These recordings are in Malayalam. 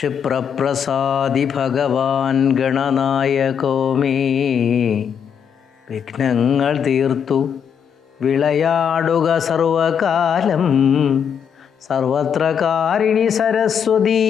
ക്ഷിപ്രപ്രസാദി ഭഗവാൻ ഗണനായകോമേ വിഘ്നങ്ങൾ തീർത്തു വിളയാടുക സർവകാലം. സർവത്ര കാരിണി സരസ്വതി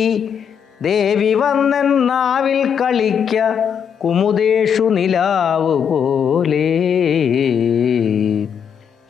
ദേവി വന്നെന്നാവിൽ കളിക്ക കുമുദേഷു നിലാവ് പോലെ.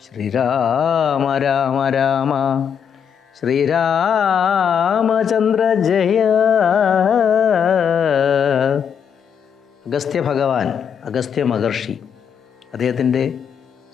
ശ്രീരാമ രാമ രാമ ശ്രീരാമചന്ദ്ര ജയ. അഗസ്ത്യ ഭഗവാൻ അഗസ്ത്യ മഹർഷി അദ്ദേഹത്തിന്റെ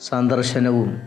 സന്ദർശനവും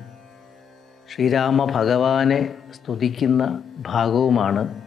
ശ്രീരാമ ഭഗവാനെ സ്തുതിക്കുന്ന ഭാഗവുമാണ്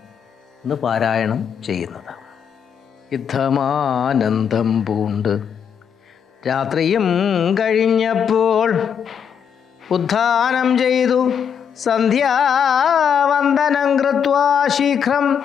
ഇന്ന് പാരായണം ചെയ്യുന്നത്. യുദ്ധമാനന്ദം പൂണ്ട്. രാത്രിയും കഴിഞ്ഞപ്പോൾ ഉദ്ധാനം ചെയ്തു. സന്ധ്യാവന്ദനം കൃത്വാ ശീഘ്രം.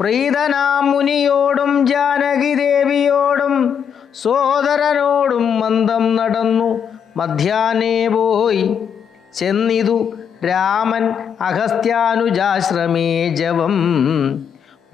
പ്രീതനാം മുനിയോടും ജാനകി ദേവിയോടും സോദരനോടും മന്ദം നടന്നു. മധ്യാനേ പോയി. ചെന്നിതു രാമൻ അഗസ്ത്യാനുജാശ്രമേ ജവം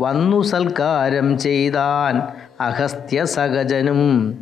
വന്നു സൽക്കാരം ചെയ്താൻ അഗസ്ത്യ സഹജനും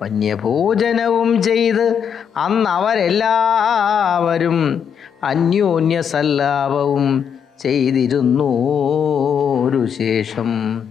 പന്യഭോജനവും ചെയ്ത് അന്നവരെല്ലാവരും അന്യോന്യ സല്ലാപവും ചെയ്തിരുന്നോരു ശേഷം.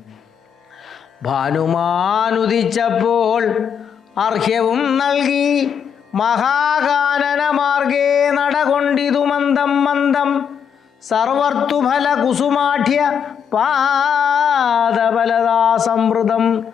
ഭാനുമാനുദിച്ചപ്പോൾ അർഹ്യവും നൽകി മഹാകാനനമാർഗേ നടകൊണ്ടിതു മന്ദം മന്ദം. സർവർത്തുഫല കുസുമാഠ്യ പാദബലദാസമൃതം.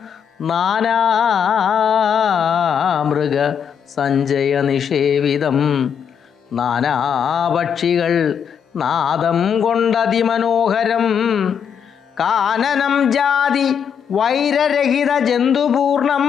നാനാമൃഗ സഞ്ജയ നിഷേവിതം നാനാപക്ഷികൾ നാദം കൊണ്ടതിമനോഹരം. കാനനം ജാതി വൈരരഹിത ജന്തുപൂർണം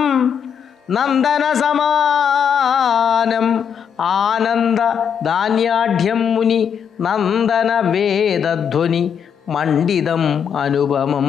നന്ദന സമാനം ആനന്ദ ധാന്യാഢ്യം മുനി നന്ദന വേദധ്വനി മണ്ഡിതം അനുപമം.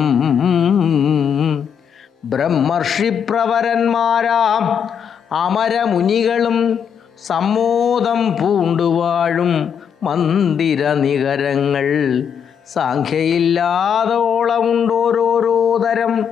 ബ്രഹ്മർഷിപ്രവരന്മാരാം അമരമുനികളും സമ്മോദം പൂണ്ടുവാഴും മന്ദിര നികരങ്ങൾ. സാഖ്യയില്ലാതോളമുണ്ടോരോരോ തരം.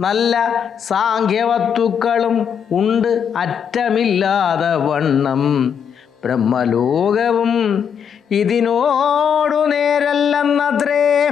നല്ല സാഖ്യവത്തുക്കളും ഉണ്ട് അറ്റമില്ലാതെ വണ്ണം. ബ്രഹ്മലോകവും ഇതിനോടു നേരല്ലെന്നത്രേ.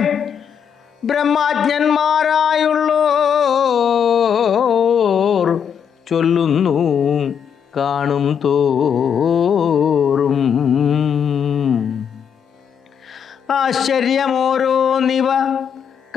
ബ്രഹ്മാജ്ഞന്മാരായുള്ളോർ ചൊല്ലുന്നു. കാണും തോറും. ആശ്ചര്യമോരോന്നിവ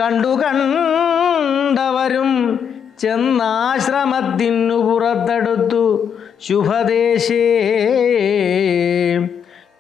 കണ്ടു കണ്ടവരും ചെന്നാശ്രമത്തിനു പുറത്തെടുത്തു ശുഭദേശേ.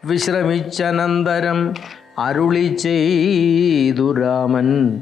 വിശ്രമിച്ചനന്തരം അരുളി ചെയ്തു രാമൻ.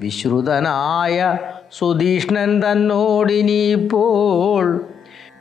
വിശ്രുതനായ സുധീഷ്ണൻ തന്നോടിനിപ്പോൾ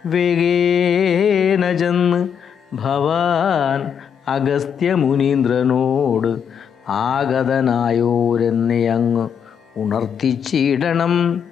വേഗേന ചെന്ന് ഭവാൻ അഗസ്ത്യമുനീന്ദ്രനോട് ആഗതനായോരെന്നെ അങ്ങ് ഉണർത്തിച്ചിടണം.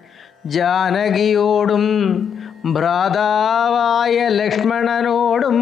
ജാനകിയോടും ഭ്രാതാവായ ലക്ഷ്മണനോടും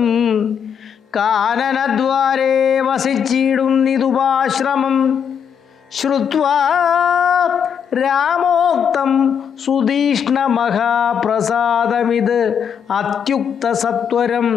കാനനദ്വാരേ വസിച്ചിടുന്നിതുപാശ്രമം. ശ്രുത്വാ രാമോക്തം സുതീഷ്ണ മഹാപ്രസാദമിത് അത്യുക്ത സത്വരം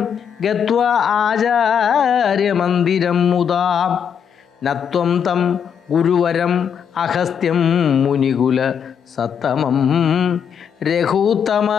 ഗത്വ ആചാര്യമന്ദിരം മുതാ. നത്വം തം ഗുരുവരം അഹസ്ത്യം മുനികുല സത്തമം രഘൂത്തമ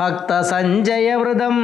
ഭക്തസഞ്ജയവൃതം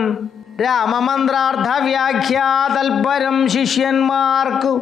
രാമമന്ത്രാർത്ഥ വ്യാഖ്യാതൽപരം ശിഷ്യന്മാർക്കു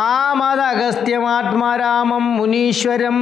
ആമതഗസ്ത്യമാത്മാരാമം മുനീശ്വരം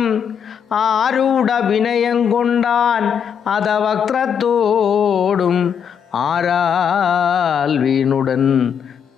ആരൂഢ വിനയം കൊണ്ടാൻ അതവക്രത്തോടും ആരാൽ വീണുടൻ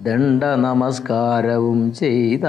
ദണ്ഡ നമസ്കാരവും ചെയ്താൻ.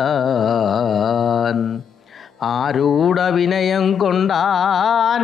ആരൂഢ വിനയം കൊണ്ടാൻ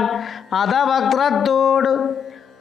അതവക്രത്തോട്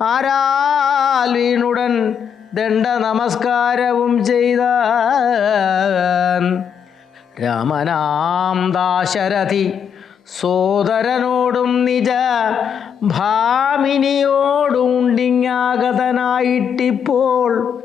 ആരാൽ വീണുടൻ ദണ്ഡ നമസ്കാരവും ചെയ്ത രാമനാം ദാശരഥി സോദരനോടും നിജ ഭാമിനിയോടുണ്ടിങ്ങാഗതനായിട്ടിപ്പോൾ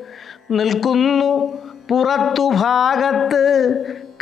നിൽക്കുന്നു പുറത്തു ഭാഗത്ത്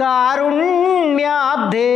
കാരുണ്യാബ്ധേ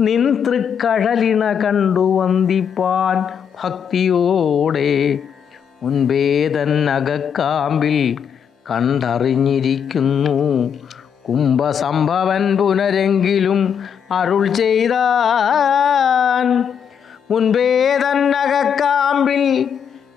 നിൻ തൃക്കഴലിണ കണ്ടു വന്ദിപ്പാൻ ഭക്തിയോടെ. മുൻപേ തന്നകക്കാമ്പിൽ കണ്ടറിഞ്ഞിരിക്കുന്നു. കുംഭസംഭവൻ പുനരെങ്കിലും അരുൾ ചെയ്താൻ മുൻപേ തന്നകക്കാമ്പിൽ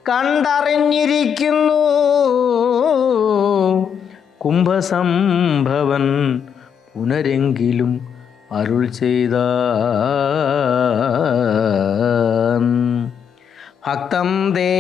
കണ്ടറിഞ്ഞിരിക്കുന്നു. കുംഭസംഭവൻ പുനരെങ്കിലും അരുൾ ചെയ്ത ഭക്തം ദേ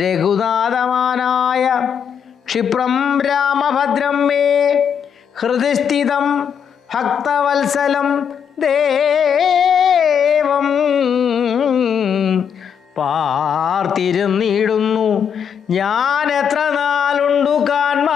രഘുനാഥമാനായ ക്ഷിപ്രം രാമഭദ്രം മേ ഹൃദയസ്ഥിതം ഭക്തവത്സലം ദേവം പാർത്തിരുന്നിടുന്നു. ഞാൻ എത്ര നാളുണ്ടു കാൺമാൻ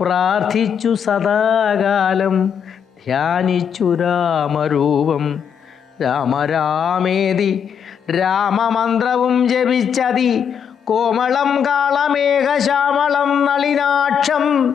പ്രാർത്ഥിച്ചു സദാകാലം ധ്യാനിച്ചു രാമരൂപം. രാമരാമേതി രാമമന്ത്രവും ജപിച്ചതി. കോമളം കാളമേഘശ്യാമളം നളിനാക്ഷം.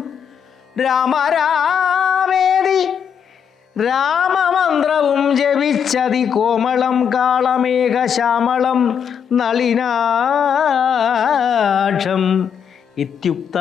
രാമരാമേതി രാമമന്ത്രവും ജപിച്ചതി. കോമളം കാളമേഘശ്യാമളം നളിനാക്ഷം. ഇത്യുക്ത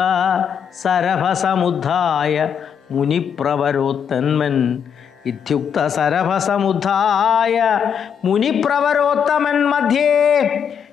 സരഭസമുദ്ധായ മുനിപ്രവരോത്തന്മൻ ഇത്യുക്ത സരഭസമുദ്ധായ മുനിപ്രവരോത്തമൻ മധ്യേ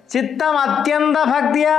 ചിത്തമത്യന്ത ഭക്തിയ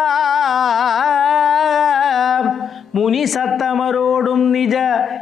മുനിസത്തമരോടും നിജ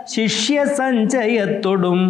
ശിഷ്യ സഞ്ചയത്തോടും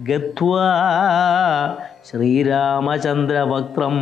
ഗത്വാ. ശ്രീരാമചന്ദ്രവക്രം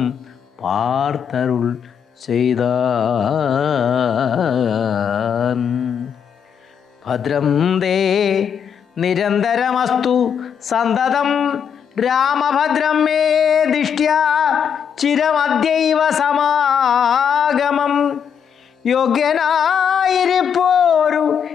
പാർത്തരുൾ ചെയ്ത ഭദ്രം ദേ നിരന്തരമസ്തു സന്തതം രാമഭദ്രം മേ ദിഷ്ട്യ ചിരമദ്യൈവ സമാഗമം. യോഗ്യനായിരിപ്പോരു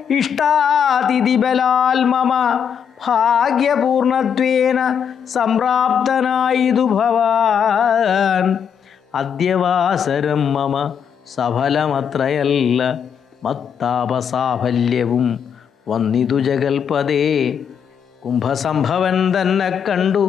ഇഷ്ടാതിഥി ബലാൽ മമ ഭാഗ്യപൂർണത്വേന സംപ്രാപ്തനായിതു ഭവാൻ. അദ്യവാസരം മമ സഫലമത്രയല്ല മത്താപസാഫല്യവും വന്നിതു ജഗൽപദേ കുംഭസംഭവൻ തന്നെ കണ്ടു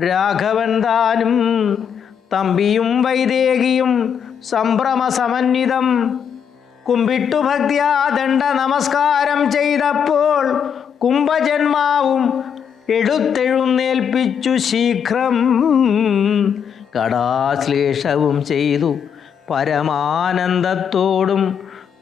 രാഘവൻ താനും തമ്പിയും വൈദേകിയും സംഭ്രമസമന്വിതം. കുമ്പിട്ടു ഭക്തിയാ ദണ്ഡ നമസ്കാരം ചെയ്തപ്പോൾ കുംഭജന്മാവും എടുത്തെഴുന്നേൽപ്പിച്ചു ശീഘ്രം. കടാശ്ലേഷവും ചെയ്തു പരമാനന്ദത്തോടും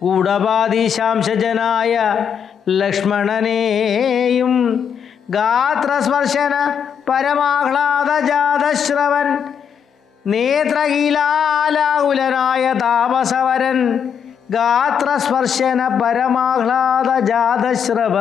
ഗൂഢപാതിശാംശജനായ ലക്ഷ്മണനെയും ഗാത്രസ്പർശന പരമാഹ്ലാദജാതശ്രവൻ നേത്രകീലാലാകുലനായ താപസവരൻ ഗാത്രസ്പർശന പരമാഹ്ലാദജാതശ്രവ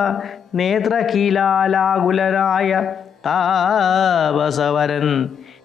നേത്രകീലാലാകുലനായ താപസവരൻ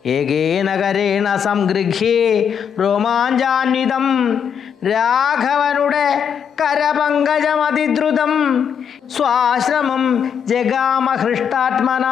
ഏകേന കരേണ സംഗൃഹ്യേ രോമാഞ്ചാന്വിതം. രാഘവനുടെ കരപങ്കജമതിദ്രുതം. സ്വാശ്രമം ജഗാമഹൃഷ്ടാത്മന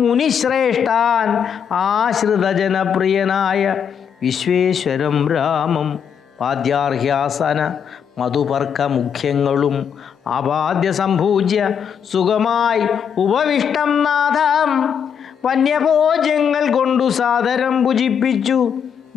മുനിശ്രേഷ്ഠാൻ. ആശ്രിതജനപ്രിയനായ വിശ്വേശ്വരം രാമം. പാദ്യാർഹ്യാസന മധുപർക്ക മുഖ്യങ്ങളും. അപാദ്യ സംഭൂജ്യ സുഖമായി ഉപവിഷ്ടം നാഥം. വന്യഭോജ്യങ്ങൾ കൊണ്ടു സാദരം ഭുജിപ്പിച്ചു.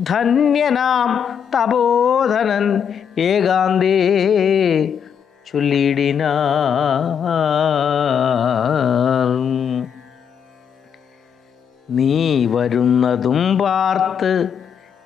ധന്യനാം തപോധനൻ ഏകാന്തേ ചൊല്ലിടിന നീ വരുന്നതും പാർത്ത്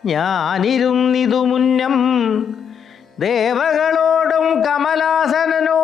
ഞാനിരുന്നിതു മുന്നം ദേവകളോടും കമലാസനനോടും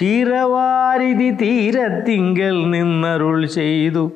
ക്ഷീരവാരിധി തീരത്തിങ്കൽ നിന്നരുൾ ചെയ്തു.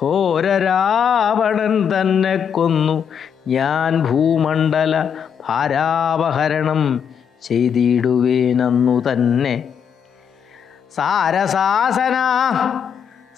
ഘോരരാവണൻ തന്നെ കൊന്നു. ഞാൻ ഭൂമണ്ഡല ഭാരാപഹരണം ചെയ്തിടുവേനന്നു തന്നെ. സാരസാസന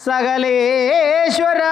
സകലേശ്വര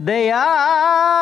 ദയാനിതേ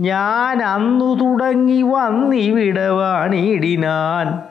ഞാൻ അന്നു തുടങ്ങി വന്നിവിടവാണിടിനാൻ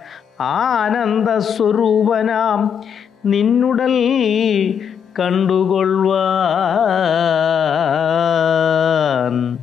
ആനന്ദസ്വരൂപനാം നിന്നുടൽ കണ്ടുകൊള്ളുവാൻ.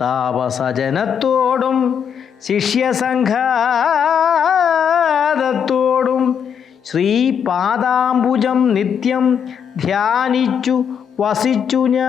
താപസജനത്തോടും ശിഷ്യസംഘാതത്തോടും ശ്രീപാദാംബുജം നിത്യം ധ്യാനിച്ചു വസിച്ചു ഞാൻ.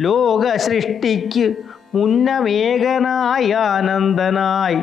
ലോകസൃഷ്ടിക്ക് മുന്നമേകനായ ആനന്ദനായി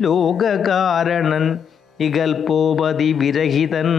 ലോകകാരണൻ നികൽപോപതി വിരഹിതൻ.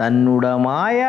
തന്നുടമായ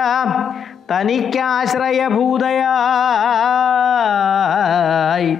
തനിക്കാശ്രയഭൂതയായി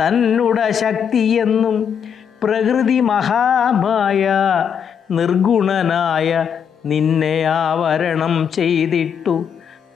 തന്നുട ശക്തിയെന്നും പ്രകൃതി മഹാമായ നിർഗുണനായ നിന്നെ ആവരണം ചെയ്തിട്ടു.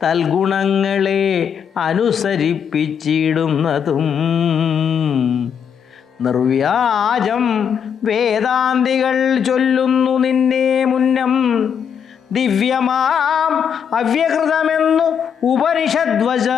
തൽഗുണങ്ങളെ അനുസരിപ്പിച്ചിടുന്നതും. നിർവ്യാജം വേദാന്തികൾ ചൊല്ലുന്നു നിന്നെ മുന്നം. ദിവ്യമാം അവ്യകൃതമെന്നു ഉപനിഷദ്വജ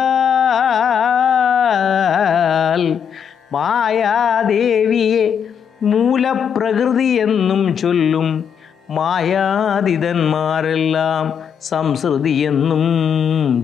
മായാദേവിയെ മൂലപ്രകൃതിയെന്നും ചൊല്ലും. മായാതിതന്മാരെല്ലാം സംസ്കൃതിയെന്നും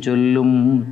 ചൊല്ലും.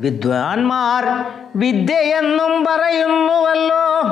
വിദ്വാൻമാർ വിദ്യയെന്നും പറയുന്നുവല്ലോ.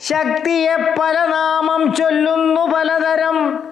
ശക്തിയെ പല നാമം ചൊല്ലുന്നു പലതരം.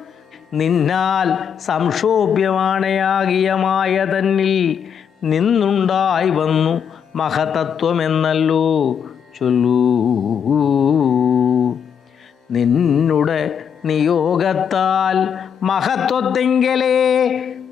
നിന്നാൽ സംക്ഷോഭ്യമാണയാകിയ മായ തന്നിൽ നിന്നുണ്ടായി വന്നു മഹതത്വമെന്നല്ലോ ചൊല്ലൂ. നിന്നുടെ നിയോഗത്താൽ മഹത്വത്തെങ്കിലേ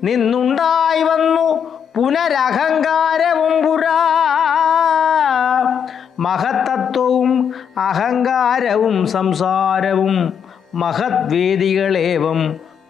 നിന്നുണ്ടായി വന്നു പുനരഹങ്കാരവും പുരാ. മഹത്തത്വവും അഹങ്കാരവും സംസാരവും മഹത്വേദികളേവം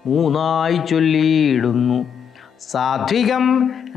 മൂന്നായി ചൊല്ലിയിടുന്നു. സാത്വികം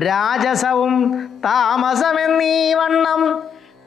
രാജസവും താമസമെന്നീ വണ്ണം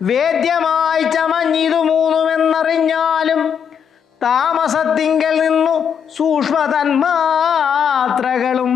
വേദ്യമായി ചമഞ്ഞിതു മൂന്നുമെന്നറിഞ്ഞാലും താമസത്തിങ്കൽ നിന്നു സൂക്ഷ്മതന്മാത്രകളും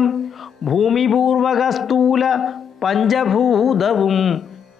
ഭൂമിപൂർവക സ്ഥൂല പഞ്ചഭൂതവും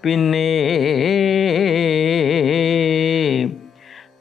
പിന്നെ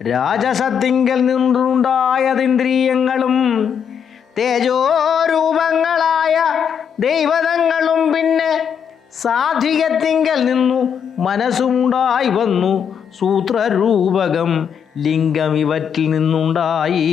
രാജസത്തിങ്കൽ നിന്നുണ്ടായതിന്ദ്രിയങ്ങളും തേജോരൂപങ്ങളായ ദൈവതങ്ങളും പിന്നെ സാത്വികത്തിങ്കൽ നിന്നു മനസ്സുണ്ടായി വന്നു സൂത്രരൂപകം ലിംഗം ഇവറ്റിൽ നിന്നുണ്ടായി.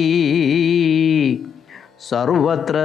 സർവത്ര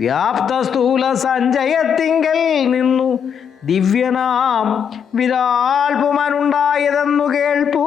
വ്യാപ്ത സ്ഥൂല സഞ്ചയത്തിങ്കൽ നിന്നു ദിവ്യനാം വിരാൽപുമനുണ്ടായതെന്നു കേൾപ്പൂ.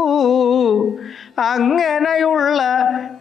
അങ്ങനെയുള്ള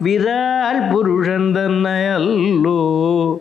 വിരാൽ പുരുഷൻ തന്നെയല്ലോ.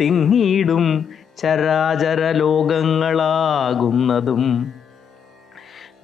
തിങ്ങിടും ചരാചര ലോകങ്ങളാകുന്നതും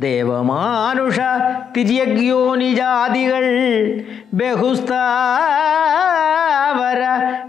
ദേവമാനുഷ തിര്യഗ്യോനിജാതികൾ ബഹുസ്ഥാവര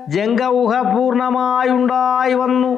ജംഗൗഹപൂർണമായുണ്ടായി വന്നു.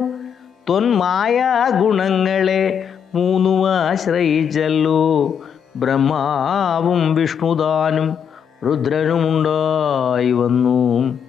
തൊന്മായ ഗുണങ്ങളെ മൂന്നും ആശ്രയിച്ചല്ലോ. ബ്രഹ്മാവും വിഷ്ണുദാനും രുദ്രനുമുണ്ടായി വന്നു.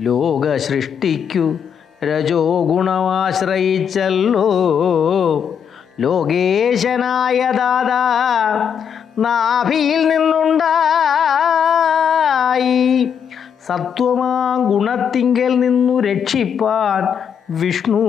ലോക സൃഷ്ടിക്കു രജോ ഗുണമാശ്രയിച്ചല്ലോ ലോകേശനായ ദാദാ നാഭിയിൽ നിന്നുണ്ടായി. സത്വമാ ഗുണത്തിങ്കൽ നിന്നു രക്ഷിപ്പാൻ വിഷ്ണു.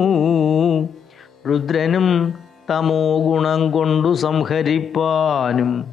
രുദ്രനും തമോ ഗുണം കൊണ്ടു സംഹരിപ്പാനും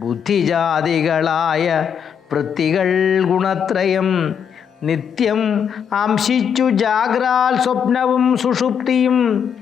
ബുദ്ധിജാതികളായ വൃത്തികൾ ഗുണത്രയം നിത്യം അംശിച്ചു ജാഗ്രാൽ സ്വപ്നവും സുഷുപ്തിയും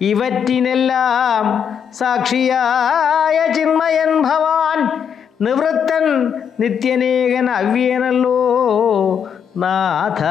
ഇവറ്റിനെല്ലാം സാക്ഷിയായ ചിന്മയൻ ഭവാൻ നിവൃത്തൻ നിത്യനേകൻ അവ്യനല്ലോ നാഥ.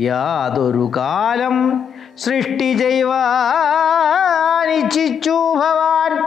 യാതൊരു കാലം സൃഷ്ടി ചെയ്യുവാനിച്ഛിച്ചു ഭവാൻ.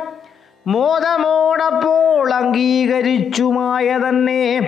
മോദമോടപ്പോൾ അംഗീകരിച്ചുമായ തന്നെ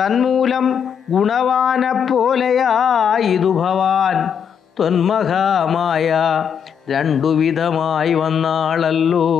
തന്മൂലം ഗുണവാനെപ്പോലെയായിതു ഭവാൻ. ത്വന്മഹാമായ രണ്ടുവിധമായി വന്നാളല്ലോ.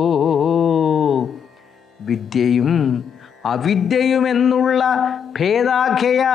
വിദ്യയും അവിദ്യയുമെന്നുള്ള ഭേദാഖ്യ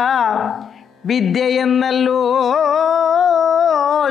വിദ്യയെന്നല്ലോ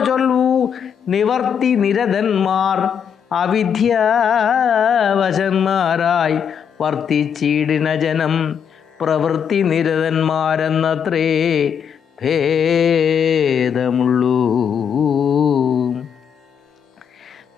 ചൊല്ലൂ നിവർത്തി നിരതന്മാർ. അവിദ്യാവശന്മാരായി വർത്തിച്ചിടിന ജനം. പ്രവൃത്തി നിരതന്മാരെന്നത്രേ ഭേദമുള്ളൂ.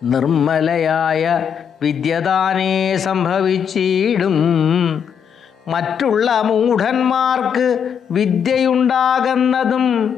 നിർമ്മലയായ വിദ്യതാനേ സംഭവിച്ചിടും. മറ്റുള്ള മൂഢന്മാർക്ക് വിദ്യയുണ്ടാകുന്നതും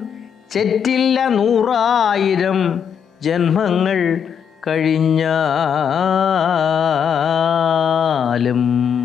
ചെറ്റില്ല നൂറായിരം ജന്മങ്ങൾ കഴിഞ്ഞാലും.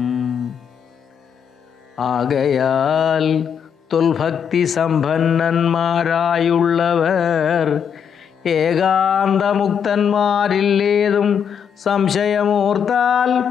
ആകയാൽ തുൽഭക്തി സമ്പന്നന്മാരായുള്ളവർ ഏകാന്തമുക്തന്മാരില്ലേതും സംശയമോർത്താൽ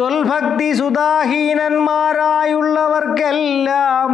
തുൽഭക്തി സുതാഹീനന്മാരായുള്ളവർക്കെല്ലാം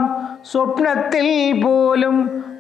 സ്വപ്നത്തിൽ പോലും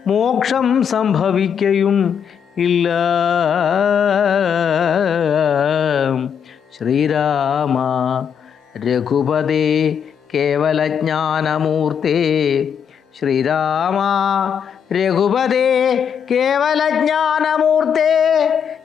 മോക്ഷം സംഭവിക്കയും ഇല്ല. ശ്രീരാമ രഘുപതേ കേവലജ്ഞാനമൂർത്തേ. ശ്രീരാമ രഘുപതേ കേവലജ്ഞാനമൂർത്തേ.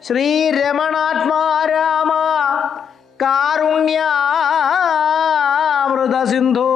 ശ്രീരമണാത്മാ രാമ കാരുണ്യാമൃത സിന്ധു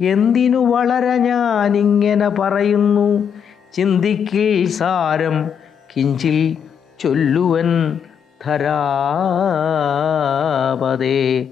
എന്തിനു വളരെ ഞാനിങ്ങനെ പറയുന്നു? ചിന്തിക്കിൽ സാരം കിഞ്ചിൽ ചൊല്ലുവൻ ധരാപതേ.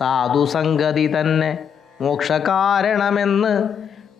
സാധുസംഗതി തന്നെ മോക്ഷകാരണമെന്ന്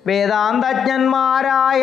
വേദാന്തജ്ഞന്മാരായ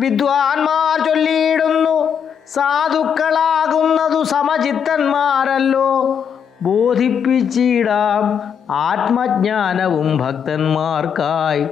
വിദ്വാൻമാർ ചൊല്ലിയിടുന്നു. സാധുക്കളാകുന്നതു സമചിത്തന്മാരല്ലോ. ബോധിപ്പിച്ചിടാം ആത്മജ്ഞാനവും ഭക്തന്മാർക്കായി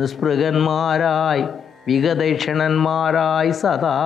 നിസ്പൃഹന്മാരായി വിഗദൈക്ഷണന്മാരായി സദാ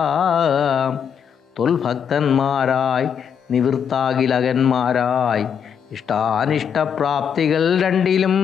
തൊൽഭക്തന്മാരായി നിവൃത്താകിലകന്മാരായി. ഇഷ്ടാനിഷ്ടപ്രാപ്തികൾ രണ്ടിലും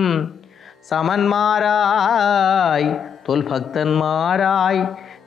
സമന്മാരായി തൊൽഭക്തന്മാരായി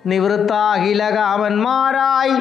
നിവൃത്താകിലകാമന്മാരായി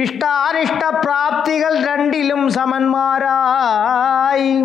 ഇഷ്ടാനിഷ്ടപ്രാപ്തികൾ രണ്ടിലും സമന്മാരായി.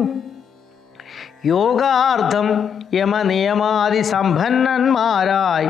യോഗാർത്ഥം യമനിയമാതി സമ്പന്നന്മാരായി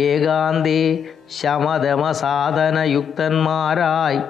ഏകാന്തി ശമതമസാധനയുക്തന്മാരായി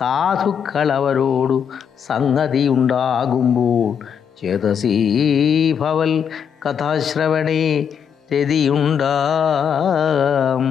സാധുക്കളവരോടു സംഗതിയുണ്ടാകുമ്പോൾ ചേതസീഭവൽ കഥാശ്രവണേ രതിയുണ്ടാം.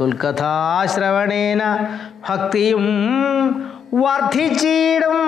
തുൽക്കഥാശ്രവണേന ഭക്തിയും വർദ്ധിച്ചിടും.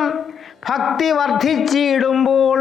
ഭക്തി വർദ്ധിച്ചിടുമ്പോൾ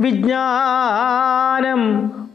വിജ്ഞാനം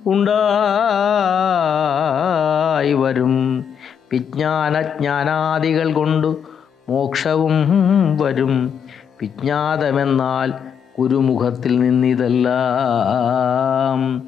ഉണ്ടായി വരും. വിജ്ഞാനജ്ഞാനാദികൾ കൊണ്ട് മോക്ഷവും വരും. വിജ്ഞാതമെന്നാൽ ഗുരുമുഖത്തിൽ നിന്നിതെല്ലാം.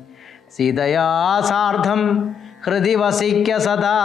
സീതയാ സാർദ്ധം ഹൃദി വസിക്ക സദാ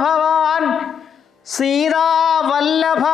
ഭവാൻ. സീതാവല്ലഭ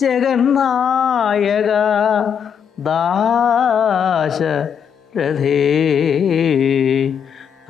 ജഗന്നായക ദാശ രഥേ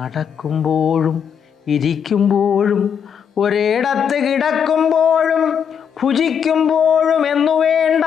നടക്കുമ്പോഴും ഇരിക്കുമ്പോഴും ഒരിടത്ത് കിടക്കുമ്പോഴും ഭുജിക്കുമ്പോഴും എന്നു വേണ്ട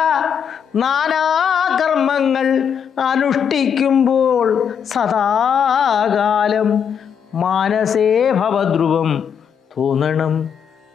നാനാകർമ്മങ്ങൾ അനുഷ്ഠിക്കുമ്പോൾ സദാകാലം മാനസേ ഭവദ്രുവം തോന്നണം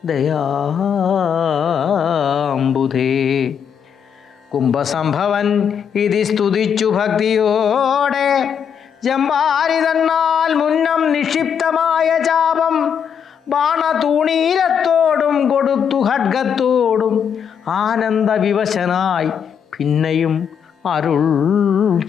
ദയാംബുധേ. കുംഭസംഭവൻ ഇതി സ്തുതിച്ചു ഭക്തിയോടെ ജമ്പാരി തന്നാൽ മുന്നം നിക്ഷിപ്തമായ ചാപം ബാണതൂണീരത്തോടും കൊടുത്തു ഖഡ്ഗത്തോടും ആനന്ദവിവശനായി പിന്നെയും അരുൾ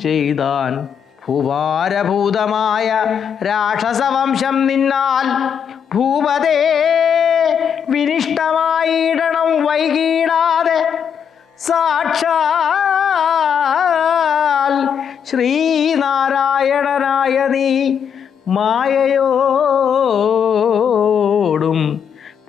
ചെയ്താൻ ഭൂഭാരഭൂതമായ രാക്ഷസവംശം നിന്നാൽ ഭൂപതേ വിനിഷ്ടമായിടണം വൈകീടാതെ സാക്ഷാൽ ശ്രീനാരായണനായ നീ മായയോടും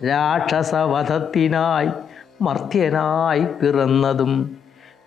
രാക്ഷസവധത്തിനായി മർത്യനായി പിറന്നതും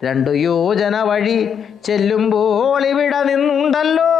രണ്ടു യോജന വഴി ചെല്ലുമ്പോൾ ഇവിടെ നിന്നുണ്ടല്ലോ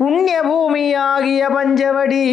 പുണ്യഭൂമിയാകിയ പഞ്ചവടി.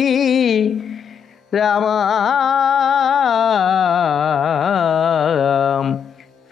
രാമ.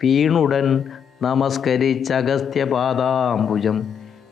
വീണുടൻ നമസ്കരിച്ച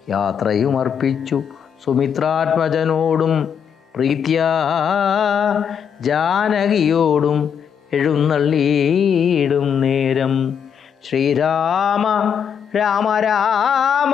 യാത്രയുമർപ്പിച്ചു സുമിത്രാത്മജനോടും പ്രീത്യാ ജാനകിയോടും എഴുന്നള്ളിയിടും നേരം. ശ്രീരാമ രാമ രാമ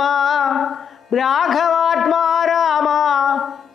രാഘവാത്മാ രാമ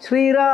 ശ്രീരാമ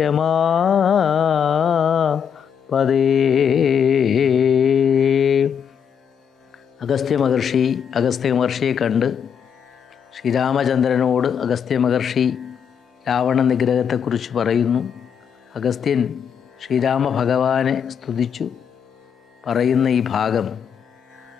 രമാ പദേ. അഗസ്ത്യ മഹർഷി അഗസ്ത്യ മഹർഷിയെ കണ്ട് ശ്രീരാമചന്ദ്രനോട് അഗസ്ത്യ മഹർഷി രാവണ നിഗ്രഹത്തെക്കുറിച്ച് പറയുന്നു. അഗസ്ത്യൻ ശ്രീരാമ ഭഗവാനെ സ്തുതിച്ചു. പറയുന്ന ഈ ഭാഗം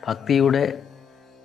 ഭക്തിയുടെ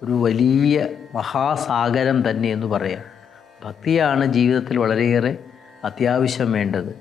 ഒരു വലിയ മഹാസാഗരം തന്നെ എന്ന് പറയാം. ഭക്തിയാണ് ജീവിതത്തിൽ വളരെയേറെ അത്യാവശ്യം വേണ്ടത്.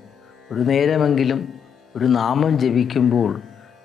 ഒരു നേരമെങ്കിലും ഒരു നാമം ജപിക്കുമ്പോൾ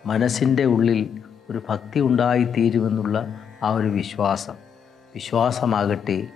മനസ്സിന്റെ ഉള്ളിൽ ഒരു ഭക്തി ഉണ്ടായിത്തീരുമെന്നുള്ള ആ ഒരു വിശ്വാസം. വിശ്വാസമാകട്ടെ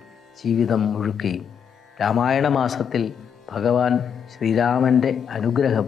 ജീവിതം മുഴുക്കുകയും രാമായണ മാസത്തിൽ ഭഗവാൻ ശ്രീരാമന്റെ അനുഗ്രഹം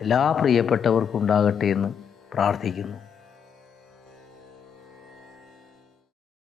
എല്ലാ പ്രിയപ്പെട്ടവർക്കുണ്ടാകട്ടെ എന്ന് പ്രാർത്ഥിക്കുന്നു.